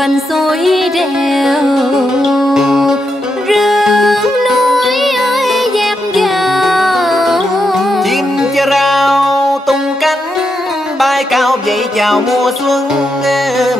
bần suối đèo rừng núi ơi dạt dào. Chim chơ rao, tung cánh, bay cao dậy chào mùa xuân.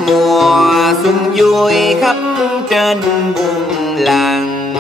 Mùa xuân vui khắp trên buôn làng.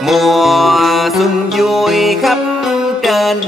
Mùa xuân vui khắp trên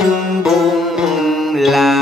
buôn làng.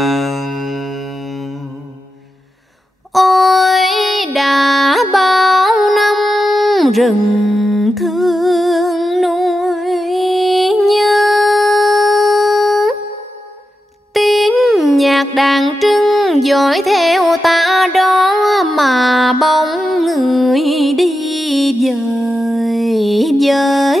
Đàn trưng dõi theo ta đó mà bóng người đi dời dời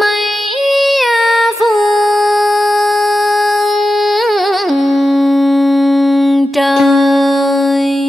mấy phương trời.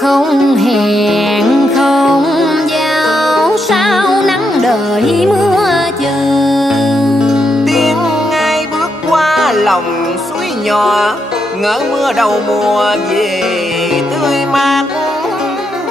Không hẹn không giao, sao nắng đợi mưa chờ? Lòng suối nhỏ, ngỡ mưa đầu mùa về tươi mát,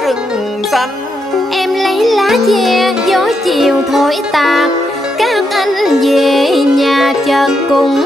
rừng xanh. Em lấy lá che, gió chiều thổi tạt các anh về nhà chợt cùng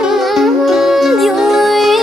vui.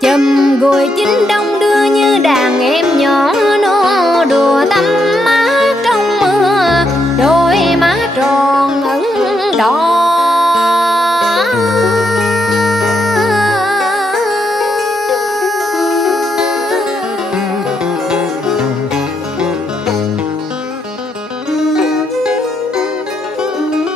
Chầm gùi chính đông đưa như đàn em nhỏ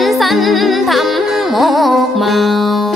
xanh xanh thẳm một màu.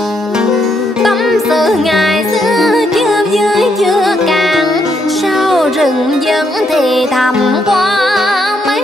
Tâm sự ngày xưa chưa dưới, chưa càng. Sao rừng vẫn thì thầm qua mấy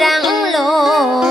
rặng lộ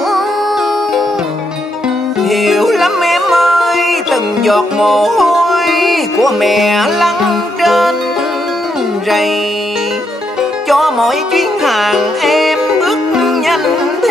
hiểu lắm em ơi, từng giọt mồ hôi của mẹ lăn trên rầy. Cho mỗi chuyến hàng em bước nhanh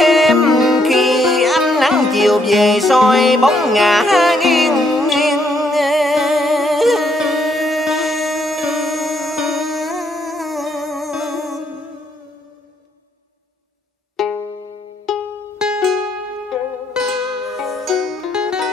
nắng chiều về soi bóng ngã nghiêng nghiêng.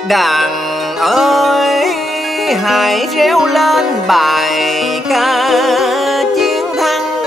Đàn ơi, hãy reo lên bài ca chiến thắng,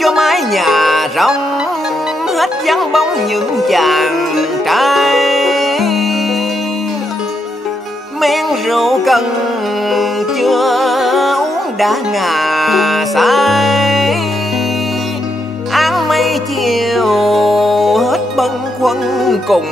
cho mái nhà rộng vắng bóng những chàng trai. Men rượu cần chưa uống đã ngà say. Áng mây chiều hết bân quân cùng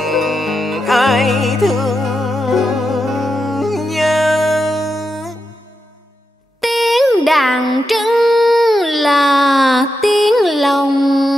ai thương tiếng đàn trưng là tiếng lòng.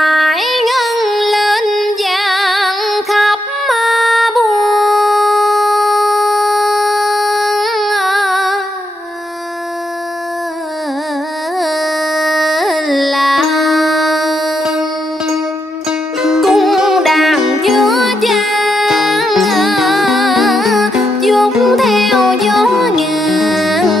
Dũng theo gió ngàn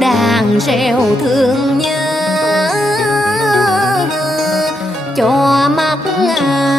đàn reo thương nhớ cho mắt ai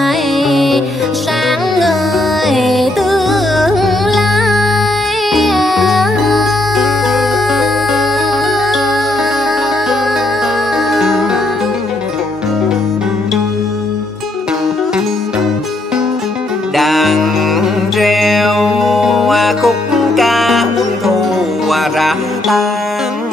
rạng rã tan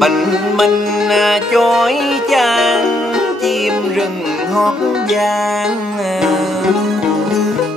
bình minh à, chói chang, chim rừng hót vang.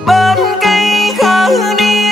Bên cây khơ nia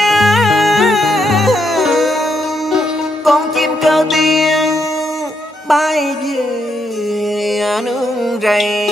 con chim cơ tiên bay về nương rầy.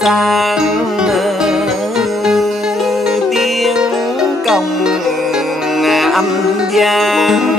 Sang tiếng công âm vang.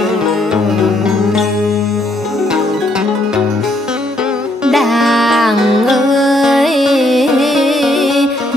Đàn ơi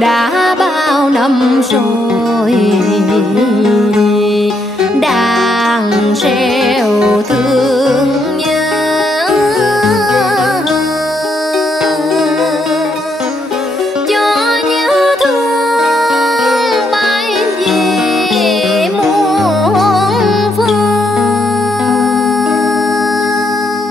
đã bao năm rồi. Đàn reo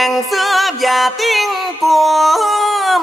ngàn xưa và tiếng của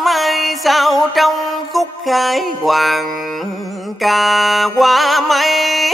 mai sau trong khúc khai hoàng ca qua mây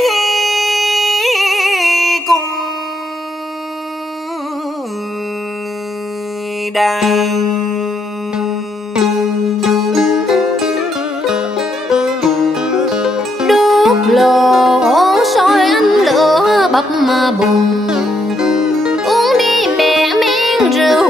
cung đàn. Đốt lò soi ánh lửa bập mà bùng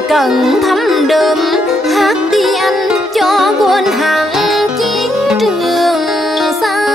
cần thấm đơm hát đi anh cho quên hẳn chiến trường xa.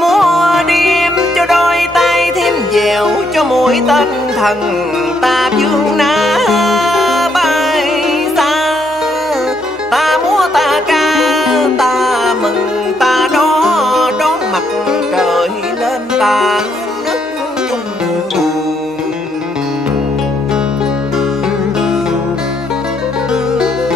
Mùa đêm cho đôi tay thêm dẻo, cho mũi tên thần ta vương ná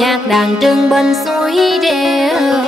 nhạc đàn trưng bên suối đèo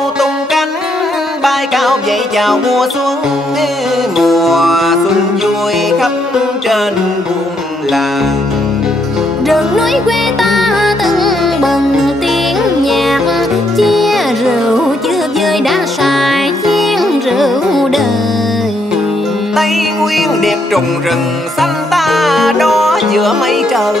trùng rừng xanh ta đó giữa mây trời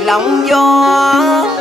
lòng gió